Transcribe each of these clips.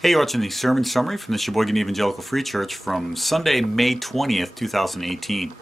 Hey, you're watching the sermon summary from the Sheboygan Evangelical Free Church from Sunday, May 20th, 2018.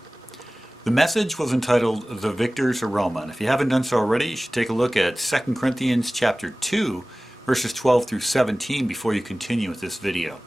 The message was entitled The Victor's Aroma, and if you haven't done so already, you should take a look at 2 Corinthians chapter 2, verses 12 through 17 before you continue with this video.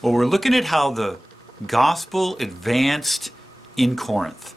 Well, we're looking at how the gospel advanced in Corinth.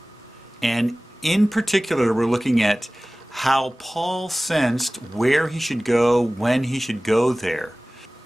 And in particular, we're looking at how Paul sensed where he should go, when he should go there.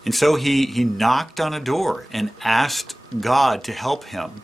And so he, he knocked on a door and asked God to help him.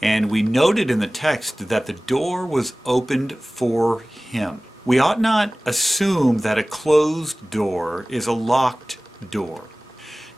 And we noted in the text that the door was opened for him. We ought not assume that a closed door is a locked door.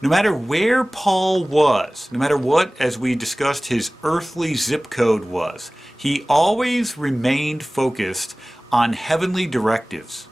No matter where Paul was, no matter what, as we discussed, his earthly zip code was, he always remained focused on heavenly directives.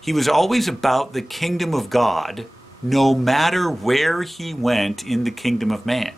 He was always about the kingdom of God no matter where he went in the kingdom of man.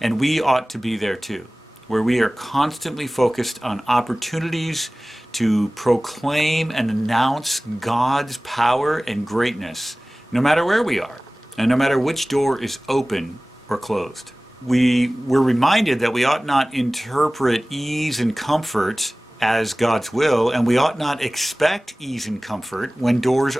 And we ought to be there too, where we are constantly focused on opportunities to proclaim and announce God's power and greatness, no matter where we are, and no matter which door is open or closed. We were reminded that we ought not interpret ease and comfort as God's will, and we ought not expect ease and comfort when doors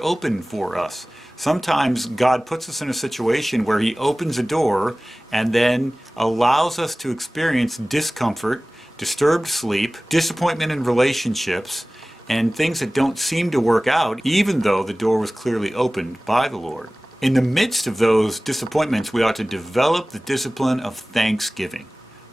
open for us. Sometimes God puts us in a situation where He opens a door and then allows us to experience discomfort, disturbed sleep, disappointment in relationships, and things that don't seem to work out, even though the door was clearly opened by the Lord. In the midst of those disappointments, we ought to develop the discipline of thanksgiving.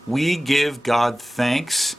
We give God thanks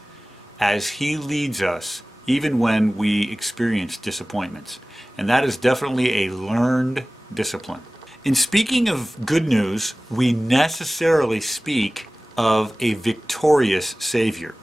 as He leads us, even when we experience disappointments. And that is definitely a learned discipline. In speaking of good news, we necessarily speak of a victorious Savior.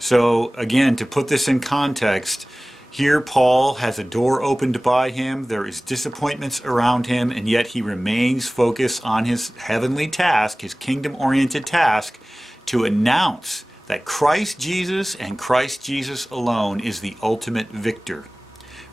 So, again, to put this in context, here Paul has a door opened by him, there is disappointments around him, and yet he remains focused on his heavenly task, his kingdom oriented task, to announce that Christ Jesus and Christ Jesus alone is the ultimate victor.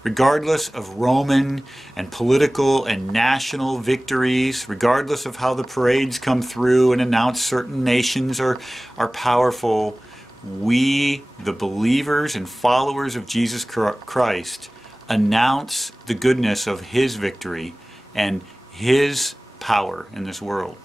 Regardless of Roman and political and national victories, regardless of how the parades come through and announce certain nations are, are powerful, we, the believers and followers of Jesus Christ, announce the goodness of His victory and His power in this world.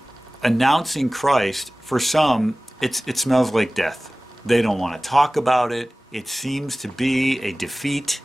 Announcing Christ, for some, it's, it smells like death. They don't want to talk about it. It seems to be a defeat.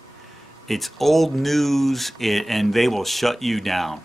It's old news, it, and they will shut you down.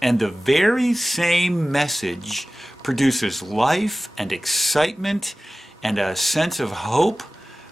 And the very same message produces life and excitement and a sense of hope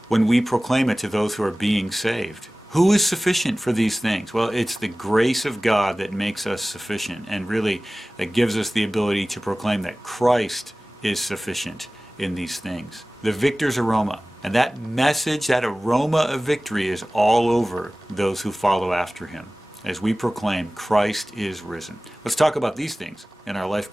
when we proclaim it to those who are being saved. Who is sufficient for these things? Well, it's the grace of God that makes us sufficient and really that gives us the ability to proclaim that Christ is sufficient in these things. The victor's aroma. And that message, that aroma of victory is all over those who follow after him as we proclaim Christ is risen. Let's talk about these things in our life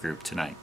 group tonight.